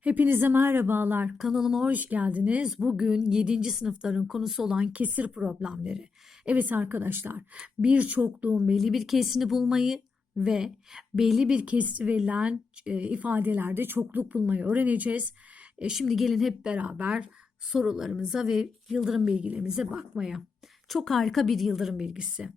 Hepinize merhabalar. Kanalıma hoş geldiniz. Bugün 7. sınıfların konusu olan kesir problemleri. Evet arkadaşlar, bir çokluğun belli bir kesini bulmayı ve belli bir kesri verilen e, ifadelerde çokluk bulmayı öğreneceğiz. E, şimdi gelin hep beraber sorularımıza ve yıldırım bilgilerimize bakmaya. Çok harika bir yıldırım bilgisi.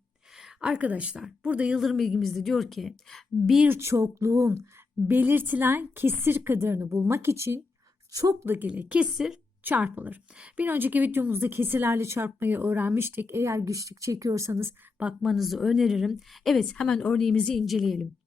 Arkadaşlar, burada yıldırım bilgimizde diyor ki bir çokluğun belirtilen kesir kadarını bulmak için çokluk ile kesir çarpılır. Bir önceki videomuzda kesirlerle çarpmayı öğrenmiştik. Eğer güçlük çekiyorsanız bakmanızı öneririm. Evet hemen örneğimizi inceleyelim.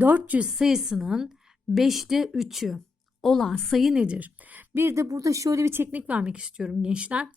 400 sayısının 5'te 3'ü olan sayı nedir? Bir de burada şöyle bir teknik vermek istiyorum gençler.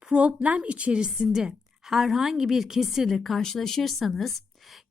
Problem içerisinde herhangi bir kesirle karşılaşırsanız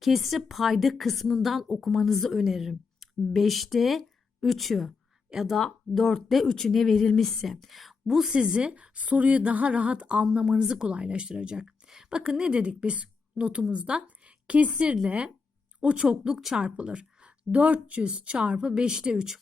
kesri payda kısmından okumanızı öneririm. 5'te 3'ü ya da 4'te 3'ü ne verilmişse bu sizi soruyu daha rahat anlamanızı kolaylaştıracak. Bakın ne dedik biz notumuzda? Kesirle o çokluk çarpılır. 400 çarpı 5'te 3.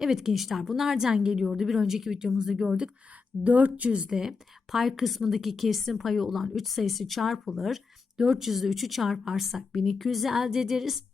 Evet gençler bu nereden geliyordu? Bir önceki videomuzda gördük. 400'de pay kısmındaki kesim payı olan 3 sayısı çarpılır. 400'de 3'ü çarparsak 1200'ü elde ederiz.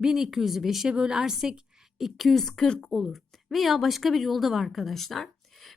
1200'ü 5'e bölersek 240 olur. Veya başka bir yolda var arkadaşlar.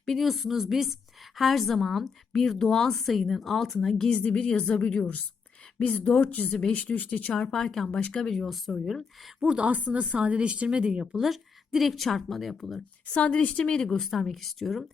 Biliyorsunuz biz her zaman bir doğal sayının altına gizli bir yazabiliyoruz. Biz 400'ü 5'li 3'te çarparken başka bir yol söylüyorum. Burada aslında sadeleştirme de yapılır. Direkt çarpma da yapılır. Sadeleştirmeyi de göstermek istiyorum.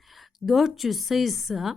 400 sayısı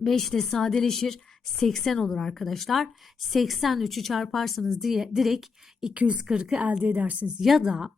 5 ile sadeleşir. 80 olur arkadaşlar. 83'ü çarparsanız diye direkt 240'ı elde edersiniz. Ya da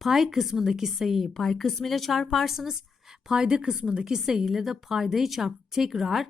pay kısmındaki sayıyı pay kısmıyla çarparsınız. Payda kısmındaki sayıyla da paydayı çarp tekrar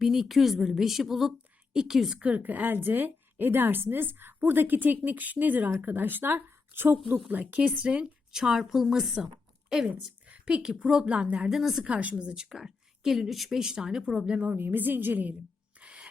1200 bölü 5'i bulup 240'ı elde edersiniz. Buradaki teknik nedir arkadaşlar? Çoklukla kesrin çarpılması. Evet. Peki problemlerde nasıl karşımıza çıkar? Gelin 3-5 tane problem örneğimizi inceleyelim.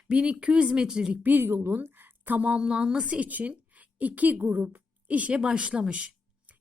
1200 metrelik bir yolun tamamlanması için iki grup işe başlamış.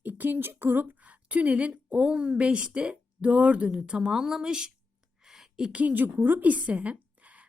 İkinci grup tünelin 15'te 4'ünü tamamlamış. İkinci grup ise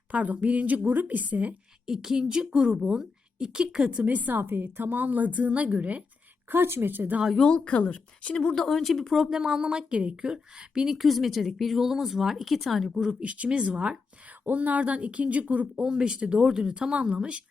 pardon birinci grup ise ikinci grubun iki katı mesafeyi tamamladığına göre kaç metre daha yol kalır? Şimdi burada önce bir problem anlamak gerekiyor. 1200 metrelik bir yolumuz var. İki tane grup işçimiz var. Onlardan ikinci grup 15'te 4'ünü tamamlamış.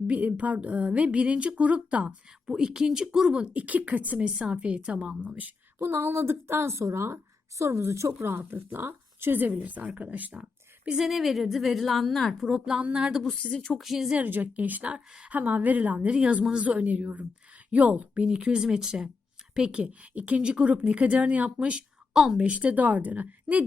Bir, pardon, ve birinci grup da bu ikinci grubun iki katı mesafeyi tamamlamış. Bunu anladıktan sonra sorumuzu çok rahatlıkla çözebiliriz arkadaşlar. Bize ne verirdi? Verilenler, problemlerde bu sizin çok işinize yarayacak gençler. Hemen verilenleri yazmanızı öneriyorum. Yol 1200 metre. Peki ikinci grup ne kadarını yapmış? 15'te 4'ünü. Ne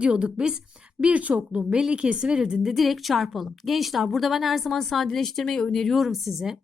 diyorduk biz? Bir çokluğun belli kesi verildiğinde direkt çarpalım. Gençler burada ben her zaman sadeleştirmeyi öneriyorum size.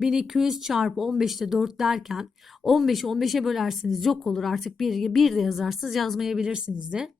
1200 çarpı 15'te 4 derken 15'i 15'e bölersiniz yok olur artık bir, bir de yazarsınız yazmayabilirsiniz de.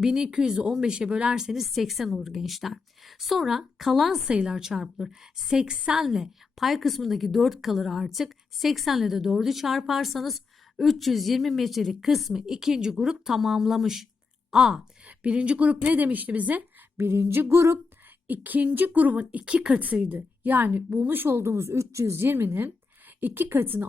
1200'ü 15'e bölerseniz 80 olur gençler. Sonra kalan sayılar çarpılır. 80 ile pay kısmındaki 4 kalır artık. 80 ile de 4'ü çarparsanız 320 metrelik kısmı ikinci grup tamamlamış. A. Birinci grup ne demişti bize? Birinci grup ikinci grubun iki katıydı. Yani bulmuş olduğumuz 320'nin iki katını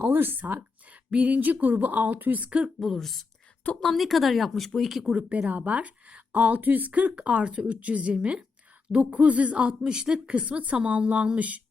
alırsak birinci grubu 640 buluruz. Toplam ne kadar yapmış bu iki grup beraber? 640 artı 320 960'lık kısmı tamamlanmış.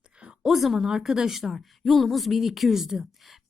O zaman arkadaşlar yolumuz 1200'dü.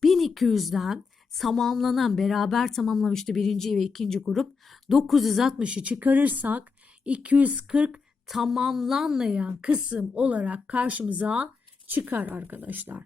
1200'den tamamlanan beraber tamamlamıştı birinci ve ikinci grup. 960'ı çıkarırsak 240 tamamlanmayan kısım olarak karşımıza çıkar arkadaşlar.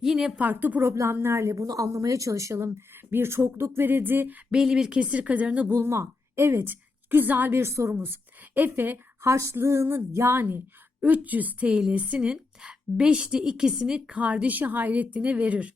Yine farklı problemlerle bunu anlamaya çalışalım. Bir çokluk verildi, belli bir kesir kadarını bulma. Evet, güzel bir sorumuz. Efe harçlığının yani 300 TL'sinin 5'te 2'sini kardeşi Hayrettin'e verir.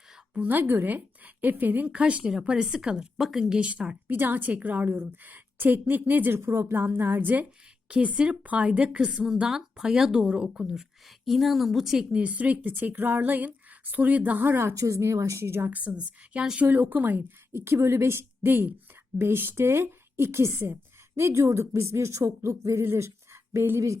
Buna göre Efe'nin kaç lira parası kalır? Bakın gençler bir daha tekrarlıyorum. Teknik nedir problemlerde? Kesir payda kısmından paya doğru okunur. İnanın bu tekniği sürekli tekrarlayın. Soruyu daha rahat çözmeye başlayacaksınız. Yani şöyle okumayın. 2 bölü 5 değil. 5'te ikisi. Ne diyorduk biz bir çokluk verilir. Belli bir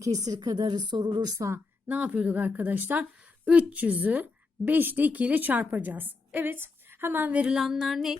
kesir kadarı sorulursa ne yapıyorduk arkadaşlar? 300'ü 5'te 2 ile çarpacağız. Evet hemen verilenler ne?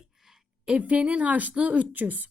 Efe'nin harçlığı 300.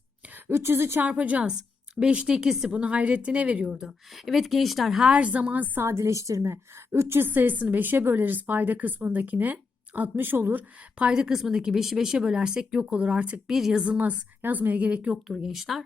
300'ü çarpacağız. 5'te ikisi bunu Hayrettin'e veriyordu. Evet gençler her zaman sadeleştirme. 300 sayısını 5'e böleriz payda kısmındakine. 60 olur. Payda kısmındaki 5'i 5'e bölersek yok olur artık. Bir yazılmaz. Yazmaya gerek yoktur gençler.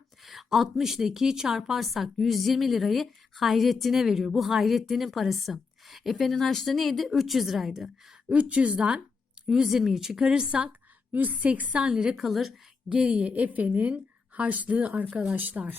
60 ile 2'yi çarparsak 120 lirayı Hayrettin'e veriyor. Bu Hayrettin'in parası. Efe'nin harçlığı neydi? 300 liraydı. 300'den 120'yi çıkarırsak 180 lira kalır. Geriye Efe'nin harçlığı arkadaşlar.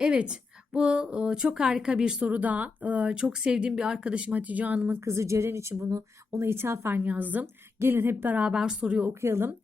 Evet bu çok harika bir soru daha. Çok sevdiğim bir arkadaşım Hatice Hanım'ın kızı Ceren için bunu ona ithafen yazdım. Gelin hep beraber soruyu okuyalım.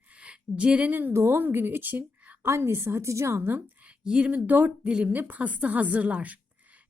Ceren'in doğum günü için annesi Hatice Hanım 24 dilimli pasta hazırlar.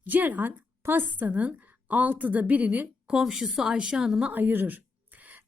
Ceren pastanın altıda birini komşusu Ayşe Hanım'a ayırır.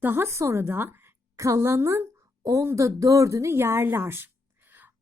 Daha sonra da kalanın onda dördünü yerler.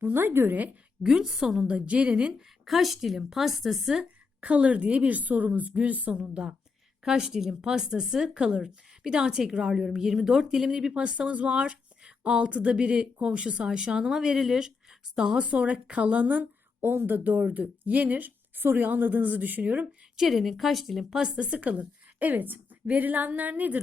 Buna göre gün sonunda Ceren'in kaç dilim pastası kalır diye bir sorumuz gün sonunda. Kaç dilim pastası kalır? Bir daha tekrarlıyorum. 24 dilimli bir pastamız var. 6'da biri komşusu Ayşe Hanım'a verilir. Daha sonra kalanın 10'da 4'ü yenir. Soruyu anladığınızı düşünüyorum. Ceren'in kaç dilim pastası kalır? Evet, verilenler nedir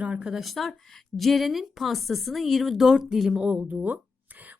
arkadaşlar? Ceren'in pastasının 24 dilim olduğu.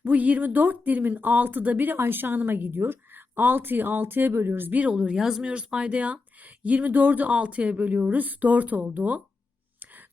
Bu 24 dilimin 6'da biri Ayşe Hanım'a gidiyor. 6'yı 6'ya bölüyoruz. 1 olur yazmıyoruz paydaya. 24'ü 6'ya bölüyoruz. 4 oldu.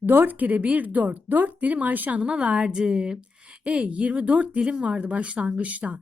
4 kere 1 4. 4 dilim Ayşe Hanım'a verdi. E 24 dilim vardı başlangıçta.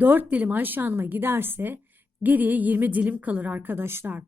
4 dilim Ayşe Hanım'a giderse geriye 20 dilim kalır arkadaşlar.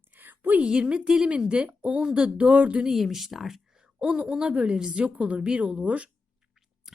Bu 20 dilimin de 10'da 4'ünü yemişler. Onu ona böleriz yok olur 1 olur.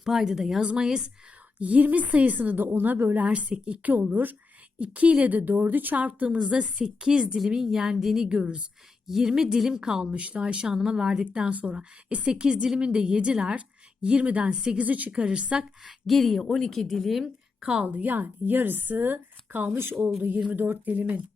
Payda da yazmayız. 20 sayısını da 10'a bölersek 2 olur. 2 ile de 4'ü çarptığımızda 8 dilimin yendiğini görürüz. 20 dilim kalmıştı Ayşe Hanım'a verdikten sonra. E 8 dilimin de yediler. 20'den 8'i çıkarırsak geriye 12 dilim kaldı. Yani yarısı kalmış oldu 24 dilimin.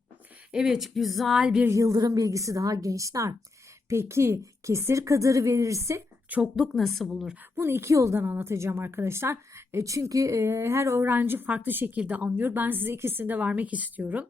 Evet güzel bir yıldırım bilgisi daha gençler. Peki kesir kadarı verirse çokluk nasıl bulur? Bunu iki yoldan anlatacağım arkadaşlar. E, çünkü e, her öğrenci farklı şekilde anlıyor. Ben size ikisini de vermek istiyorum.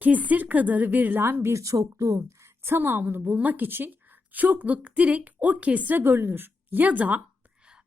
Kesir kadarı verilen bir çokluğun tamamını bulmak için çokluk direkt o kesre bölünür. Ya da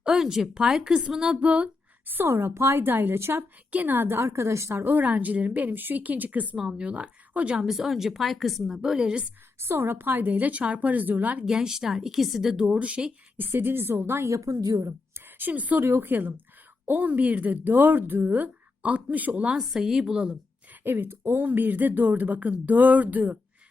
önce pay kısmına böl sonra paydayla çarp. Genelde arkadaşlar öğrencilerim benim şu ikinci kısmı anlıyorlar. Hocam biz önce pay kısmına böleriz sonra paydayla çarparız diyorlar. Gençler ikisi de doğru şey istediğiniz yoldan yapın diyorum. Şimdi soruyu okuyalım. 11'de 4'ü 60 olan sayıyı bulalım. Evet 11'de 4'ü bakın 4'ü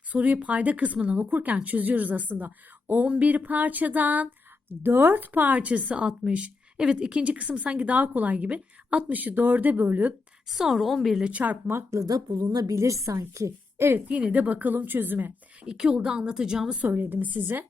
soruyu payda kısmından okurken çözüyoruz aslında. 11 parçadan 4 parçası 60. Evet ikinci kısım sanki daha kolay gibi. 60'ı 4'e bölüp sonra 11 ile çarpmakla da bulunabilir sanki. Evet yine de bakalım çözüme. İki yolda anlatacağımı söyledim size.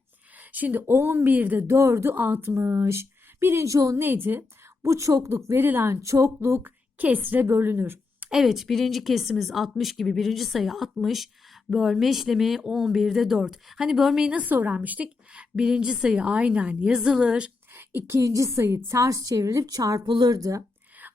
Şimdi 11'de 4'ü 60. Birinci yol neydi? Bu çokluk verilen çokluk kesre bölünür. Evet birinci kesimiz 60 gibi birinci sayı 60. Bölme işlemi 11'de 4. Hani bölmeyi nasıl öğrenmiştik? Birinci sayı aynen yazılır. İkinci sayı ters çevrilip çarpılırdı.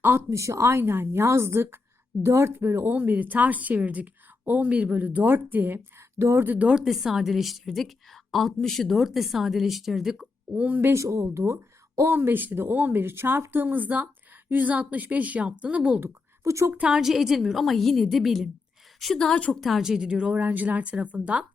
60'ı aynen yazdık. 4 bölü 11'i ters çevirdik. 11 bölü 4 diye. 4'ü 4 ile sadeleştirdik. 60'ı 4 ile sadeleştirdik. 15 oldu. 15'te de 11'i çarptığımızda 165 yaptığını bulduk. Bu çok tercih edilmiyor ama yine de bilin. Şu daha çok tercih ediliyor öğrenciler tarafından.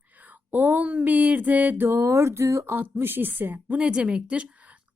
11'de 4'ü 60 ise bu ne demektir?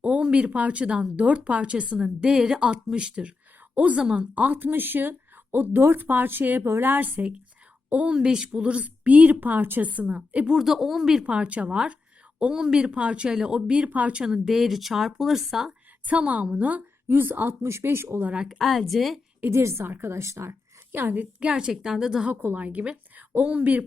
11 parçadan 4 parçasının değeri 60'tır. O zaman 60'ı o 4 parçaya bölersek 15 buluruz bir parçasını. E burada 11 parça var. 11 parçayla o bir parçanın değeri çarpılırsa tamamını 165 olarak elde ederiz arkadaşlar. Yani gerçekten de daha kolay gibi. 11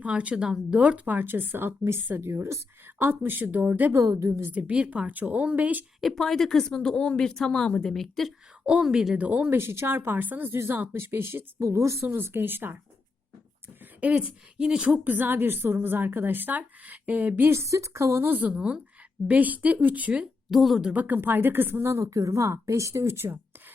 parçadan 4 parçası 60'sa diyoruz. 60'ı 4'e böldüğümüzde bir parça 15. E payda kısmında 11 tamamı demektir. 11 ile de 15'i çarparsanız 165'i bulursunuz gençler. Evet yine çok güzel bir sorumuz arkadaşlar. Ee, bir süt kavanozunun 5'te 3'ü doludur. Bakın payda kısmından okuyorum ha 5'te 3'ü.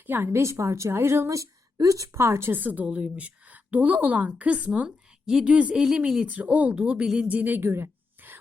Yani 5 parçaya ayrılmış 3 parçası doluymuş. Dolu olan kısmın 750 mililitre olduğu bilindiğine göre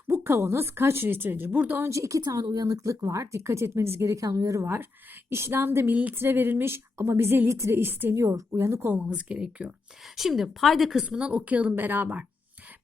bu kavanoz kaç litredir? Burada önce iki tane uyanıklık var. Dikkat etmeniz gereken uyarı var. İşlemde mililitre verilmiş ama bize litre isteniyor. Uyanık olmamız gerekiyor. Şimdi payda kısmından okuyalım beraber.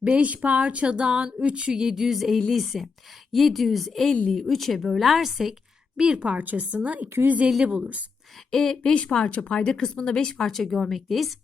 5 parçadan 3'ü 750 ise 750'yi 3'e bölersek bir parçasını 250 buluruz. E 5 parça payda kısmında 5 parça görmekteyiz.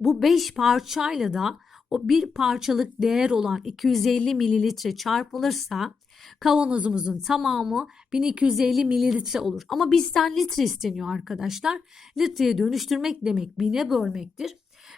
Bu 5 parçayla da o bir parçalık değer olan 250 mililitre çarpılırsa kavanozumuzun tamamı 1250 mililitre olur. Ama bizden litre isteniyor arkadaşlar. Litreye dönüştürmek demek bine bölmektir.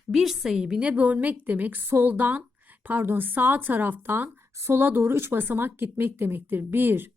Bir sayıyı bine bölmek demek soldan pardon sağ taraftan sola doğru 3 basamak gitmek demektir. 1,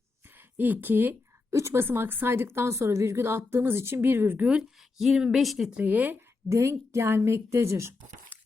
2, 3 basamak saydıktan sonra virgül attığımız için 1 virgül 25 litreye denk gelmektedir.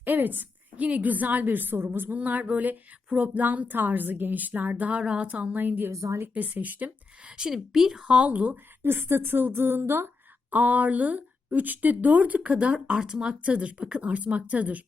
Evet yine güzel bir sorumuz. Bunlar böyle problem tarzı gençler daha rahat anlayın diye özellikle seçtim. Şimdi bir havlu ıslatıldığında ağırlığı 3'te 4'ü kadar artmaktadır. Bakın artmaktadır.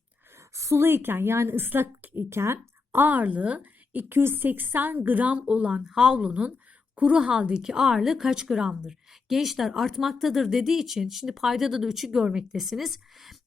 Sulu iken yani ıslak iken ağırlığı 280 gram olan havlunun kuru haldeki ağırlığı kaç gramdır? Gençler artmaktadır dediği için şimdi paydada da 3'ü görmektesiniz.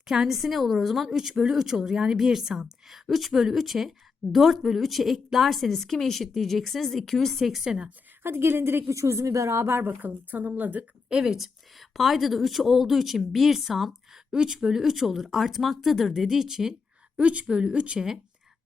Kendisi ne olur o zaman? 3 bölü 3 olur yani 1 tam. 3 bölü 3'e 4 bölü 3'e eklerseniz kime eşitleyeceksiniz? 280'e. Hadi gelin direkt bir çözümü beraber bakalım. Tanımladık. Evet paydada 3 olduğu için 1 tam 3 bölü 3 olur. Artmaktadır dediği için 3 bölü 3'e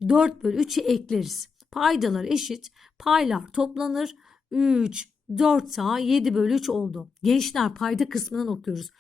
4 bölü 3'ü ekleriz. Paydalar eşit. Paylar toplanır. 3, 4 daha 7 bölü 3 oldu. Gençler payda kısmından okuyoruz.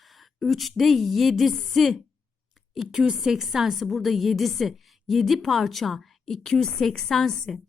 3'de 7'si 280'si burada 7'si 7 parça 280'si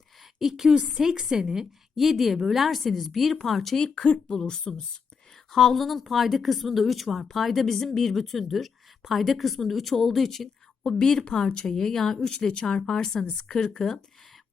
280'i 7'ye bölerseniz bir parçayı 40 bulursunuz. Havlunun payda kısmında 3 var. Payda bizim bir bütündür. Payda kısmında 3 olduğu için o bir parçayı yani 3 ile çarparsanız 40'ı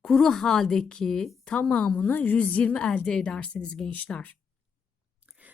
kuru haldeki tamamını 120 elde edersiniz gençler.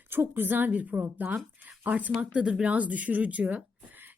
Çok güzel bir problem. Artmaktadır biraz düşürücü.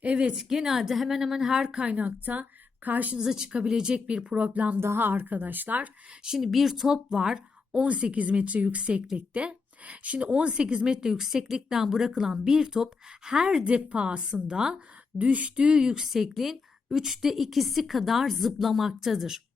Evet genelde hemen hemen her kaynakta karşınıza çıkabilecek bir problem daha arkadaşlar. Şimdi bir top var 18 metre yükseklikte. Şimdi 18 metre yükseklikten bırakılan bir top her defasında düştüğü yüksekliğin 3'te 2'si kadar zıplamaktadır.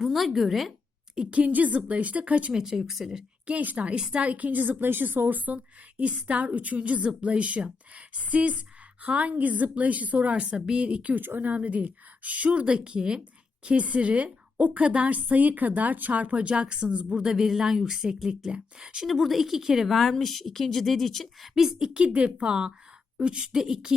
Buna göre ikinci zıplayışta kaç metre yükselir? Gençler ister ikinci zıplayışı sorsun ister üçüncü zıplayışı. Siz hangi zıplayışı sorarsa 1, 2, 3 önemli değil. Şuradaki kesiri o kadar sayı kadar çarpacaksınız burada verilen yükseklikle. Şimdi burada iki kere vermiş ikinci dediği için biz iki defa 3'te 2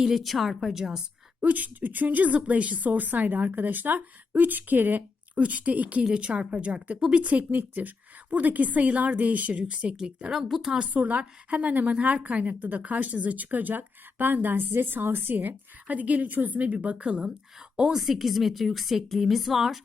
ile çarpacağız. 3, üçüncü zıplayışı sorsaydı arkadaşlar 3 kere 3'te 2 ile çarpacaktık. Bu bir tekniktir. Buradaki sayılar değişir yükseklikler ama bu tarz sorular hemen hemen her kaynakta da karşınıza çıkacak. Benden size tavsiye. Hadi gelin çözüme bir bakalım. 18 metre yüksekliğimiz var.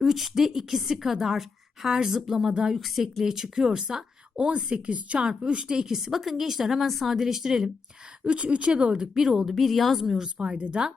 3'te 2'si kadar her zıplamada yüksekliğe çıkıyorsa 18 çarpı 3'te 2'si. Bakın gençler hemen sadeleştirelim. 3 3'e böldük 1 oldu. 1 yazmıyoruz paydada.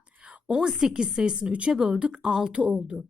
18 sayısını 3'e böldük 6 oldu.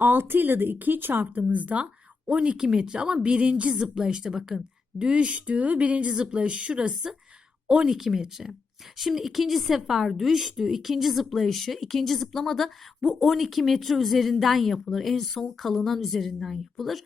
6 ile de 2'yi çarptığımızda 12 metre ama birinci zıplayışta bakın düştü. Birinci zıplayış şurası 12 metre. Şimdi ikinci sefer düştü. ikinci zıplayışı, ikinci zıplamada bu 12 metre üzerinden yapılır. En son kalınan üzerinden yapılır.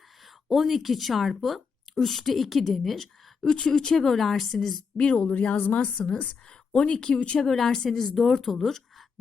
12 çarpı 3'te 2 denir. 3'ü 3'e bölersiniz 1 olur yazmazsınız. 12'yi 3'e bölerseniz 4 olur.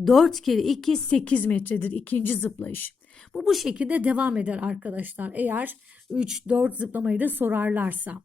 4 kere 2 8 metredir ikinci zıplayış. Bu bu şekilde devam eder arkadaşlar. Eğer 3 4 zıplamayı da sorarlarsa.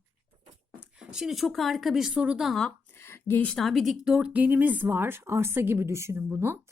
Şimdi çok harika bir soru daha. Gençler bir dikdörtgenimiz var. Arsa gibi düşünün bunu.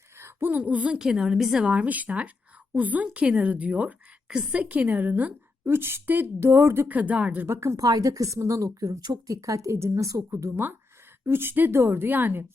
Bunun uzun kenarını bize vermişler. Uzun kenarı diyor kısa kenarının 3'te 4'ü kadardır. Bakın payda kısmından okuyorum. Çok dikkat edin nasıl okuduğuma. 3'te 4'ü yani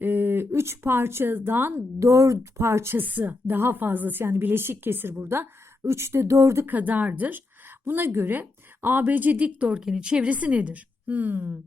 3 parçadan 4 parçası daha fazlası yani bileşik kesir burada. 3'te 4'ü kadardır. Buna göre ABC dikdörtgenin çevresi nedir? Hmm.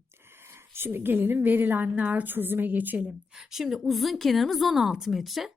Şimdi gelelim verilenler çözüme geçelim. Şimdi uzun kenarımız 16 metre.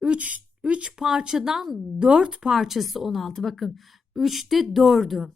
3 3 parçadan 4 parçası 16. Bakın 3'te 4'ü.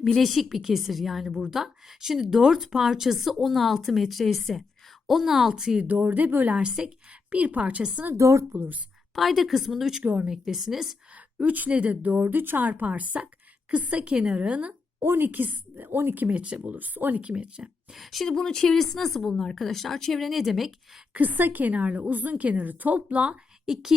Bileşik bir kesir yani burada. Şimdi 4 parçası 16 metre ise 16'yı 4'e bölersek bir parçasını 4 buluruz. Payda kısmında 3 görmektesiniz. 3 ile de 4'ü çarparsak kısa kenarını 12 12 metre buluruz. 12 metre. Şimdi bunun çevresi nasıl bulunur arkadaşlar? Çevre ne demek? Kısa kenarla uzun kenarı topla 2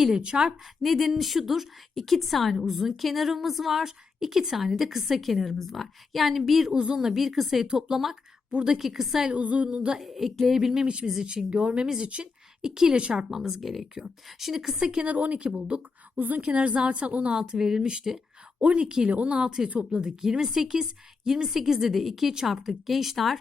ile çarp. Nedeni şudur. 2 tane uzun kenarımız var. 2 tane de kısa kenarımız var. Yani bir uzunla bir kısayı toplamak buradaki kısa ile uzunu da ekleyebilmemiz için, görmemiz için 2 ile çarpmamız gerekiyor. Şimdi kısa kenar 12 bulduk. Uzun kenar zaten 16 verilmişti. 12 ile 16'yı topladık 28. 28'de de 2'yi çarptık gençler.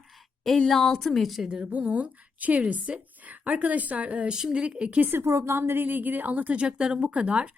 56 metredir bunun çevresi. Arkadaşlar şimdilik kesir problemleri ile ilgili anlatacaklarım bu kadar.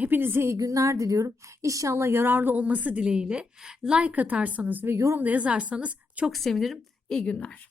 Hepinize iyi günler diliyorum. İnşallah yararlı olması dileğiyle. Like atarsanız ve yorumda yazarsanız çok sevinirim. İyi günler.